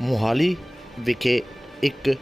ਮੋਹਾਲੀ ਵਿਖੇ ਇੱਕ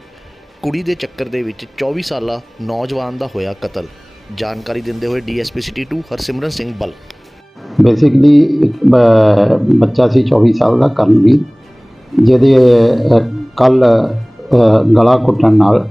ਕੁੜੀ ਦੇ ਚੱਕਰ ਦੇ ਵਿੱਚ 24 ਸਾਲਾ ਨੌਜਵਾਨ ਦਾ ਹੋਇਆ ਕਤਲ। ਜਾਣਕਾਰੀ ਦਿੰਦੇ ਹੋਏ ਡੀਐਸਪੀ ਸਿਟੀ 2 ਹਰਸਿਮਰਨ ਸਿੰਘ ਬਲ। ਬੇਸਿਕਲੀ ਇੱਕ ਬ- ਬੱਚਾ ਸੀ 24 ਸਾਲ ਦਾ ਕਰਨਵੀਰ ਜਿਹਦੇ ਕੱਲ ਗਲਾ ਘੁੱਟਣ ਨਾਲ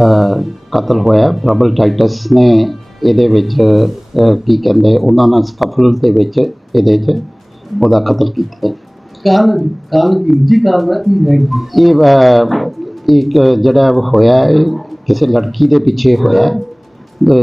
ਅ, ਕਤਲ ਹੋਇਆ। ਪ੍ਰਬਲ ਟਾਈਟਸ ਨੇ ਇਹਦੇ ਵਿੱਚ ਅ, ਕੀ ਕਹਿੰਦੇ ਉਹਨਾਂ ਨਾਲ ਸਕਫਲ ਦੇ ਵਿੱਚ ਇਹਦੇ 'ਚ ਉਹਦਾ ਕਤਲ ਕੀਤਾ। ਕਾਰਨ ਕਾਰਨ ਕੀ? ਜੀ ਕਾਰਨ ਹੈ ਕੀ ਹੈ ਇਹ ਇੱਕ ਜਿਹੜਾ ਹੋਇਆ ਹੈ ਕਿਸੇ ਲੜਕੀ ਦੇ ਪਿੱਛੇ ਹੋਇਆ ਹੈ।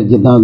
ਜਿੱਦਾਂ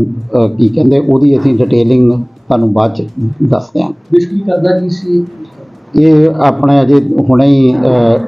ਕੀ ਕਹਿੰਦੇ ਉਹਦੀ ਅਸੀਂ ਡਿਟੇਲਿੰਗ ਤੁਹਾਨੂੰ ਬਾਅਦ ਚ ਦੱਸਦੇ ਹਾਂ। ਬਿਸ਼ਕੀ ਕਰਦਾ ਕੀ ਸੀ? ਇਹ ਆਪਣੇ ਅਜੇ ਹੁਣੇ ਹੀ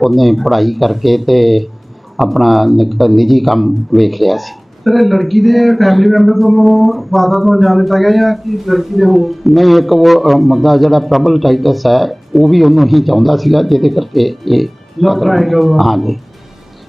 ਉਹਨੇ ਪੜ੍ਹਾਈ ਕਰਕੇ ਤੇ ਆਪਣਾ ਨਿਕ- ਨਿੱਜੀ ਕੰਮ ਵੇਖ ਲਿਆ ਸੀ। ਸਰ ਇਹ ਲੜਕੀ ਦੇ ਫੈਮਿਲੀ ਮੈਂਬਰ ਵੱਲੋਂ ਵਾਦਾ ਤੋਂ ਅੰਜਾਮ ਦਿੱਤਾ ਗਿਆ ਜਾਂ ਕਿ ਲੜਕੀ ਦੇ ਹੋਰ? ਨਹੀਂ ਇੱਕ ਉਹ ਅ, ਮੁੱਦਾ ਜਿਹੜਾ ਪ੍ਰਬਲ ਟਾਈਟਸ ਹੈ ਉਹ ਵੀ ਉਹਨੂੰ ਹੀ ਚਾਹੁੰਦਾ ਸੀਗਾ ਜਿਹਦੇ ਕਰਕੇ ਇਹ ਲਵ ਟ੍ਰਾਇੰਗਲ ਹਾਂਜੀ।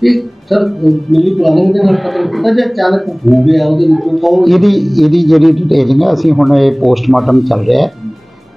ਇਹ ਸਰ ਮੇਰੀ ਪਲਾਨਿੰਗ ਦੇ ਨਾਲ ਕਤਲ ਕੀਤਾ ਜਾਂ ਅਚਾਨਕ ਹੋ ਗਿਆ ਉਹਦੇ ਵਿੱਚੋਂ ਕੌਣ ਇਹਦੀ ਇਹਦੀ ਜਿਹੜੀ ਡਿਟੇਲਿੰਗ ਹੈ ਅਸੀਂ ਹੁਣ ਇਹ ਪੋਸਟਮਾਰਟਮ ਚੱਲ ਰਿਹਾ ਹੈ।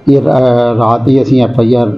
ਇਹ ਰਾਤ ਹੀ ਅਸੀਂ F I R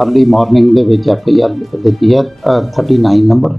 early morning ਦੇ ਵਿੱਚ ਐਫ ਆਈ ਆਰ ਦਿੱਤੀ ਹੈ ਅ, 39 ਨੰਬਰ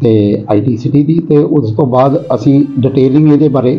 ਤੇ ਆਈਟੀ ਸਿਟੀ ਦੀ ਤੇ ਉਸ ਤੋਂ ਬਾਅਦ ਅਸੀਂ ਡਿਟੇਲਿੰਗ ਇਹਦੇ ਬਾਰੇ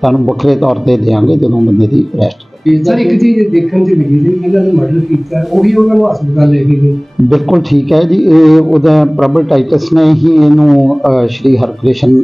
ਤੁਹਾਨੂੰ ਵੱਖਰੇ ਤੌਰ ਤੇ ਦੇਵਾਂਗੇ ਜਦੋਂ ਬੰਦੇ ਦੀ ਅਰੈਸਟ ਸਰ ਇੱਕ ਚੀਜ਼ ਦੇਖਣ 'ਚ ਮਿਲੀ ਸੀ ਕਿ ਇਹਨਾਂ ਨੇ ਮਰਡਰ ਕੀਤਾ ਉਹੀ ਉਹਨਾਂ ਨੂੰ ਹਸਪਤਾਲ ਲੈ ਕੇ ਗਏ। ਬਿਲਕੁਲ ਠੀਕ ਹੈ ਜੀ ਇਹ ਉਹਦਾ ਪ੍ਰਬਲ ਟਾਈਟਸ ਨੇ ਹੀ ਇਹਨੂੰ ਸ਼੍ਰੀ ਹਰਕ੍ਰਿਸ਼ਨ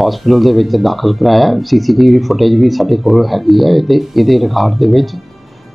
ਹਸਪੀਟਲ ਦੇ ਵਿੱਚ ਦਾਖਲ ਕਰਾਇਆ। ਸੀਸੀਟੀਵੀ ਫੁਟੇਜ ਵੀ ਸਾਡੇ ਕੋਲ ਹੈਗੀ ਹੈ ਇਹਦੇ ਇਹਦੇ ਰਿਕਾਰਡ ਦੇ ਵਿੱਚ।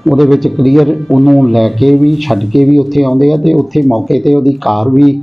ਉਹਦੇ ਵਿੱਚ ਕਲੀਅਰ ਉਹਨੂੰ ਲੈ ਕੇ ਵੀ ਛੱਡ ਕੇ ਵੀ ਉੱਥੇ ਆਉਂਦੇ ਆ ਤੇ ਉੱਥੇ ਮੌਕੇ ਤੇ ਉਹਦੀ ਕਾਰ ਵੀ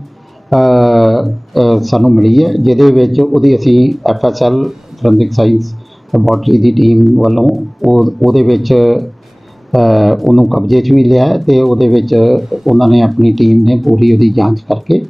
ਸਾਨੂੰ ਮਿਲੀ ਹੈ ਜਿਹਦੇ ਵਿੱਚ ਉਹਦੀ ਅਸੀਂ ਐਫਐਸਐਲ ਫੋਰੈਂਸਿਕ ਸਾਇੰਸ ਲੈਬੋਰਟਰੀ ਦੀ ਟੀਮ ਵੱਲੋਂ ਉਹ ਉਹਦੇ ਵਿੱਚ ਉਹਨੂੰ ਕਬਜ਼ੇ 'ਚ ਵੀ ਲਿਆ ਤੇ ਉਹਦੇ ਵਿੱਚ ਉਹਨਾਂ ਨੇ ਆਪਣੀ ਟੀਮ ਨੇ ਪੂਰੀ ਉਹਦੀ ਜਾਂਚ ਕਰਕੇ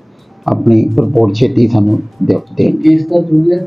ਆਪਣੀ ਰਿਪੋਰਟ ਛੇਤੀ ਸਾਨੂੰ ਦੇ ਦੇਣ ਕੇਸ ਹੋ? ਗਿਆ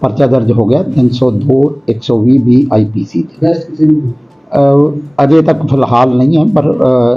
ਪਰਚਾ ਦਰਜ ਹੋ ਗਿਆ 302 120 ਬੀ ਆਈਪੀਸੀ ਅਜੇ ਤੱਕ ਫਿਲਹਾਲ ਨਹੀਂ ਹੈ ਪਰ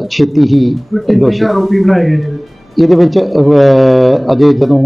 ਛੇਤੀ ਹੀ ਦੋਸ਼ੀ ਆਰੋਪੀ ਬਣਾਏ ਗਏ ਨੇ। ਇਹਦੇ ਵਿੱਚ ਅਜੇ ਜਦੋਂ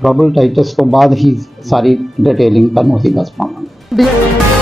ਪ੍ਰੋਬਲ ਟਾਈਟਸ ਤੋਂ ਬਾਅਦ ਹੀ ਸਾਰੀ ਡਿਟੇਲਿੰਗ ਤੁਹਾਨੂੰ ਅਸੀਂ ਦੱਸ ਪਾਵਾਂਗੇ।